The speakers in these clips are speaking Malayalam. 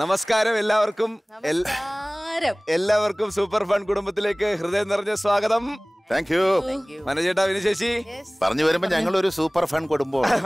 നമസ്കാരം എല്ലാവർക്കും. എല്ലാവർക്കും സൂപ്പർ ഫൺ കുടുംബത്തിലേക്ക് ഹൃദയം നിറഞ്ഞ സ്വാഗതം. താങ്ക് യു മനോജേട്ടാ വിനുശേഷി പറഞ്ഞു വരുമ്പോ ഞങ്ങൾ ഒരു സൂപ്പർ ഫൺ കുടുംബമാണ്.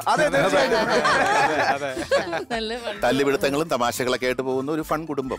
തല്ലുപിടുത്തങ്ങളും തമാശകളൊക്കെ ആയിട്ട് പോകുന്ന ഒരു ഫൺ കുടുംബം.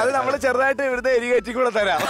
അത് നമ്മൾ ചെറുതായിട്ട് ഇവിടുത്തെ എരികയറ്റി കൂടെ തരാം.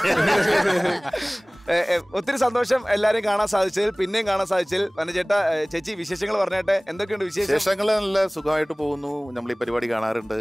ഒത്തിരി സന്തോഷം എല്ലാരെയും കാണാൻ സാധിച്ചതിൽ പിന്നെയും കാണാൻ സാധിച്ചതിൽ. മനോജേട്ടാ ചേച്ചി വിശേഷങ്ങൾ പറഞ്ഞേട്ടെ. എന്തൊക്കെയുണ്ട് വിശേഷം? വിശേഷങ്ങൾ നല്ല സുഖമായിട്ട് പോകുന്നു. നമ്മൾ ഈ പരിപാടി കാണാറുണ്ട്.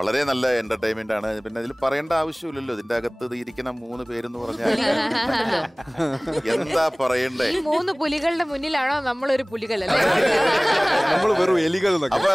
വളരെ നല്ല എന്റർടൈൻമെന്റ് ആണ്. പിന്നെ ഇതിൽ പറയേണ്ട ആവശ്യമില്ലല്ലോ. ഇതിന്റെ അകത്ത് ഇരിക്കുന്ന മൂന്ന് പേരെന്ന് പറഞ്ഞാൽ എന്താ പറയണ്ടേ? ഈ മൂന്ന് പുലികളുടെ മുന്നിലാണോ നമ്മളൊരു പുലികൾ അല്ലേ നമ്മൾ വെറും എലികൾ. അപ്പൊ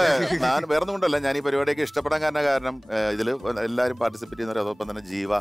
ഞാൻ വേറെ കൊണ്ടല്ല. ഞാൻ ഈ പരിപാടിയൊക്കെ ഇഷ്ടപ്പെടാൻ കാരണം കാരണം ഇതിൽ എല്ലാവരും പാർട്ടിസിപ്പേറ്റ് ചെയ്യുന്നവർ അതോടൊപ്പം തന്നെ ജീവ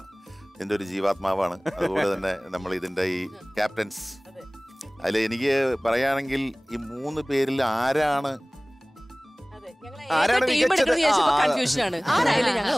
ഇതിന്റെ ഒരു ജീവാത്മാവാണ്. അതുപോലെ തന്നെ നമ്മൾ ഇതിന്റെ ഈ ക്യാപ്റ്റൻസ് അതിൽ എനിക്ക് പറയുകയാണെങ്കിൽ ഈ മൂന്ന് പേരിൽ ആരാണ് ആരായാലും ഞങ്ങൾ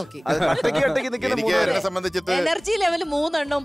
എനിക്ക് എന്നെ സംബന്ധിച്ചിട്ട് എനർജി ലെവൽ മൂന്നെണ്ണം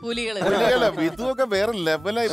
പുലികൾ. വേറെ ലെവലായി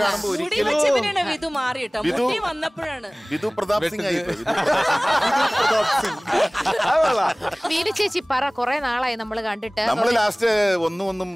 കാണുമ്പോ ഒരിക്കലും വിധു മാറിയിട്ടോ മുടി വന്നപ്പോഴാണ്. വിധു പ്രതാപ് സിംഗ് ആയി. വീര ചേച്ചി പറ കൊറേ നാളായി നമ്മൾ കണ്ടിട്ട്. നമ്മൾ ലാസ്റ്റ് ഒന്നും ഒന്നും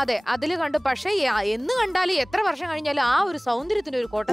അതെ അതിൽ കണ്ടു. പക്ഷേ എന്ന് കണ്ടാലും എത്ര വർഷം കഴിഞ്ഞാലും ആ ഒരു സൗന്ദര്യത്തിന്റെ ഒരു കോട്ടം.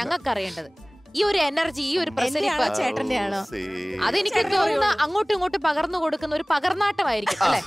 ഞങ്ങൾക്ക് അറിയേണ്ടത് ഈ ഒരു എനർജി ഈ ഒരു പ്രസരിപ്പ്. ചേട്ടന്റെ ആണോ. അതെനിക്ക് തോന്നുന്ന അങ്ങോട്ടും ഇങ്ങോട്ടും പകർന്നു കൊടുക്കുന്ന ഒരു പകർന്നാട്ടമായിരിക്കും അല്ലെ.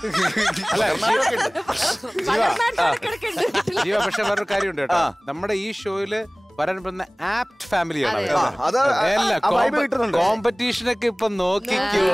ജീവ പക്ഷെ വേറൊരു കാര്യമുണ്ട് കേട്ടോ. നമ്മുടെ ഈ ഷോയിൽ വരാൻ പറ്റുന്ന ആപ്റ്റ് ഫാമിലിയാണ്. കോമ്പറ്റീഷൻ ഒക്കെ ഇപ്പൊ നോക്കിക്കോ.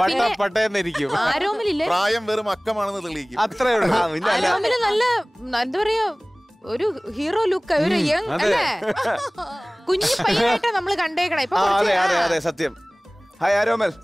പട്ട പിന്നെ- പട്ടയെന്നിരിക്കും ആരോമിലില്ലേ? പ്രായം വെറും അക്കമാണെന്ന് തെളിയിക്കും. അത്രേ ഉള്ളൂ. നല്ല എന്താ പറയാ ഒരു ഹീറോ ലുക്ക് ഒരു യങ് അല്ലേ? കുഞ്ഞു പയ്യനായിട്ട് നമ്മൾ കണ്ടേക്കണേ. ഇപ്പൊ കുറച്ച് അതെ അതെ അതെ സത്യം. ഹായ് ആരോമൽ.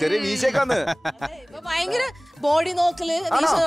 ചെറിയ വീശയൊക്കെ വന്ന്. ഭയങ്കര ബോഡി നോക്കൽ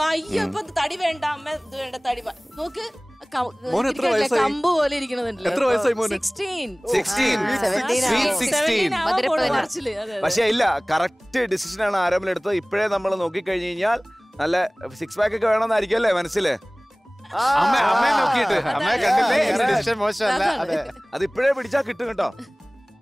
അയ്യോ ഇപ്പൊ തടി വേണ്ട അമ്മ ഇത് വേണ്ട തടി നോക്ക്. കമ്പ് പോലെ ഇരിക്കണതുണ്ടല്ലോ എത്ര വയസ്സായി മോന്? 16. 16. Seventeen Sweet ആവും. 16. Seventeen ആവാൻ മധുര പോണു പതിനാറ്. മാർച്ചിൽ. അതെ, അതെ. പക്ഷെ ഇല്ല കറക്റ്റ് ഡിസിഷൻ ആണ് ആരോമൽ എടുത്തത് ഇപ്പോഴേ നമ്മൾ നോക്കി കഴിഞ്ഞു കഴിഞ്ഞാൽ നല്ല സിക്സ് പാക്ക് ഒക്കെ വേണമെന്നായിരിക്കും അല്ലേ മനസ്സിൽ അമ്മ അമ്മയെ നോക്കിയിട്ട് അമ്മയെ കണ്ടില്ലേ. ഡിസിഷൻ മോശമല്ല അതെ അത് ഇപ്പോഴേ പിടിച്ചാ കിട്ടും കേട്ടോ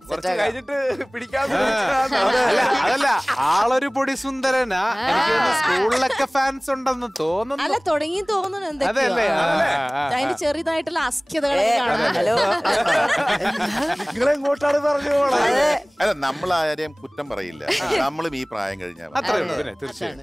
കുറച്ച് കഴിഞ്ഞിട്ട് അതല്ല. ആളൊരു പൊടി സുന്ദരനാ. എനിക്ക് സ്കൂളിലൊക്കെ ഫാൻസ് ഉണ്ടെന്ന് തോന്നുന്നു. അല്ല തുടങ്ങി തോന്നുന്നു അതല്ലേ. അതിന്റെ ചെറുതായിട്ടുള്ള അസ്ക്യതകളൊക്കെ നിങ്ങളെങ്ങോട്ടാണ് പറഞ്ഞു അല്ല നമ്മൾ ആരെയും കുറ്റം പറയില്ല. നമ്മളും ഈ പ്രായം കഴിഞ്ഞാൽ തീർച്ചയായും.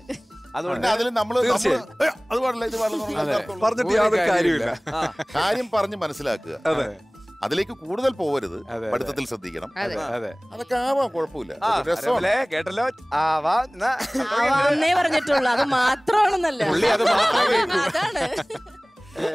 അതുകൊണ്ട് അതിൽ നമ്മൾ തീർച്ചയായും. അത് പാടില്ല ഇത് പാടില്ല. പറഞ്ഞിട്ട് യാതൊരു കാര്യമില്ല. കാര്യം പറഞ്ഞ് മനസ്സിലാക്കുക. അതെ. അതിലേക്ക് കൂടുതൽ പോവരുത്. പഠിത്തത്തിൽ ശ്രദ്ധിക്കണം. അതെ അതെ. അതൊക്കെ ആവാം കുഴപ്പമില്ല. കേട്ടല്ലോ? പറഞ്ഞിട്ടുള്ളൂ. അത് മാത്രമാണെന്നല്ല.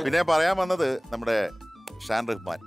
പിന്നെ പറയാൻ വന്നത് നമ്മുടെ ഷാൻ റഹ്മാൻ.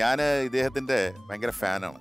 ഞാൻ ഇദ്ദേഹത്തിന്റെ ഭയങ്കര ഫാനാണ്.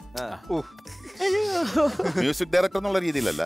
മ്യൂസിക് ഡയറക്ടർ എന്നുള്ള രീതിയിലല്ല.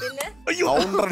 പിന്നെ? കൗണ്ടർ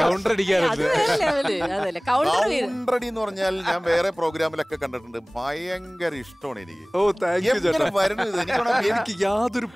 കൗണ്ടർ അത് അടിക്കാറുണ്ട്. വേറെ ലെവൽ. അതല്ല. കൗണ്ടർ കൗണ്ടറടി എന്ന് പറഞ്ഞാൽ ഞാൻ വേറെ പ്രോഗ്രാമിലൊക്കെ കണ്ടിട്ടുണ്ട്. ഭയങ്കര ഇഷ്ടമാണ് എനിക്ക്. ഓ താങ്ക് യു എങ്ങനെ ചേട്ടാ. എനിക്ക് യാതൊരു.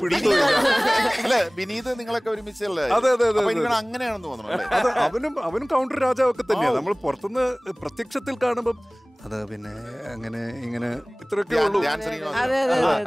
അല്ലെ വിനീത് നിങ്ങളൊക്കെ ഒരുമിച്ചല്ലേ? അതെ, അതെ, അതെ, അങ്ങനെയാണെന്ന് തോന്നുന്നു അവനും അവനും കൗണ്ടർ രാജാവൊക്കെ തന്നെയാണ് നമ്മൾ പുറത്തുനിന്ന് പ്രത്യക്ഷത്തിൽ കാണുമ്പം അത് പിന്നെ അങ്ങനെ ഇങ്ങനെ ഇത്രയൊക്കെ ഉള്ളൂ.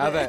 അതെ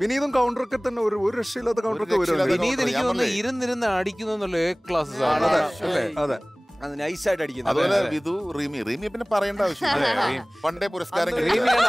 വിനീതും കൗണ്ടറൊക്കെ തന്നെ ഒരു ഒരു രക്ഷയില്ലാത്ത കൗണ്ടറൊക്കെ വരും വിനീത് എനിക്ക് തോന്നുന്നു. ഇരുന്നിരുന്ന് അടിക്കുന്നു എന്നുള്ള എ ക്ലാസ് അതെ. അല്ലേ അതെ അത്. നൈസായിട്ട് അടിക്കുന്നത് അതുപോലെ അതെ. വിധു റീമി. റീമി പിന്നെ പറയേണ്ട അതെ, ആവശ്യമില്ല. പണ്ടേ പുരസ്കാരം റീമിയാണ്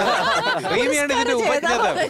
റീമിയാണ് ഇതിന്റെ ഉപജ്ഞാതാവ്.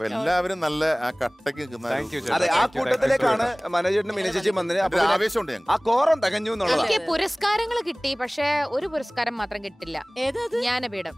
അപ്പൊ എല്ലാവരും നല്ല ആ കട്ടക്ക് നിൽക്കുന്ന. അതെ ആ കൂട്ടത്തിലേക്കാണ് മനോജേട്ടനും മിനച്ചേച്ചിയും വന്നത്. അപ്പൊ ആവേശമുണ്ട് ആ കോറം തകഞ്ഞു എന്നുള്ളത് എനിക്ക് പുരസ്കാരങ്ങൾ കിട്ടി പക്ഷെ ഒരു പുരസ്കാരം മാത്രം കിട്ടില്ല. ഏതത് ജ്ഞാനപീഠം.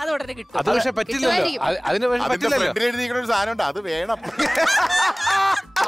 അത് ഉടനെ കിട്ടും. അത് പക്ഷെ പറ്റില്ലല്ലോ. കിട്ടുമായിരിക്കും. അത് അതിന് പക്ഷെ അതിന്റെ പറ്റില്ലല്ലോ. ഫ്രണ്ടിൽ എഴുതിയിരിക്കുന്ന ഒരു സാധനം ഉണ്ട് അത് വേണം.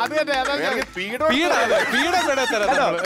അത് തന്നെ അതാ ഞാൻ- വേണമെങ്കിൽ പീഡം പീഡ അതെ, പീഡ വേണേ തരാം നമ്മൾ.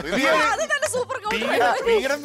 അത്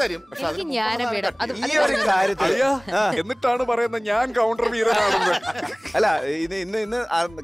തരും എനിക്ക് ജ്ഞാനപീഠം അത് ഈ ഒരു കാര്യത്തിൽ. അയ്യാ എന്നിട്ടാണ് പറയുന്നത് ഞാൻ കൗണ്ടർ വീരനാണെന്ന് അല്ല ഇത് ഇന്ന് ഇന്ന്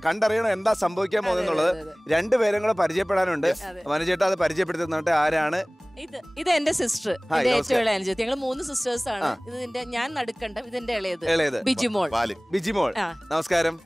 കണ്ടറിയണം എന്താ സംഭവിക്കാൻ പോകുന്നുള്ളത്. രണ്ടു രണ്ടുപേരും കൂടെ പരിചയപ്പെടാനുണ്ട്. അതെ. അത് പരിചയപ്പെടുത്തുന്നിട്ട് ആരാണ്? ഇത് ഇത് എന്റെ സിസ്റ്റർ ഇത് എന്റെ ഏറ്റവും. ഇളയ അനുജത്തി ഞങ്ങൾ മൂന്ന് സിസ്റ്റേഴ്സ് ആണ്. ഇത് എന്റെ ഞാൻ നടുക്കണ്ട. ഇതിന്റെ ഇളയത്. ഇളയത്. ബിജിമോൾ ബിജിമോൾ നമസ്കാരം.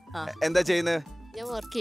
എന്താ ചെയ്യുന്നത്? ഞാൻ വർക്ക്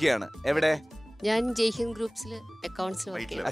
ചെയ്യാണ്. എവിടെ? ഞാൻ ജയ്ഹിന്ദ് ഗ്രൂപ്പ്സിൽ അക്കൗണ്ട്സിൽ വർക്ക് ചെയ്യുന്നു.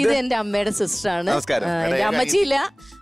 ഇത് എന്റെ അമ്മയുടെ സിസ്റ്റർ ആണ് എന്റെ അമ്മച്ചിയില്ല.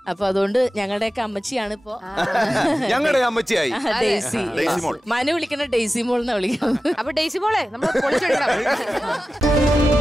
അപ്പൊ അതുകൊണ്ട് ഞങ്ങളുടെയൊക്കെ അമ്മച്ചിയാണ് ഇപ്പോ. ഞങ്ങളുടെ അമ്മച്ചിയായി. ഡെയ്സി. മനു വിളിക്കണ ഡെയ്സി മോൾ എന്നാ വിളിക്കുന്നത്? അപ്പൊ ഡെയ്സി മോളെ നമ്മൾ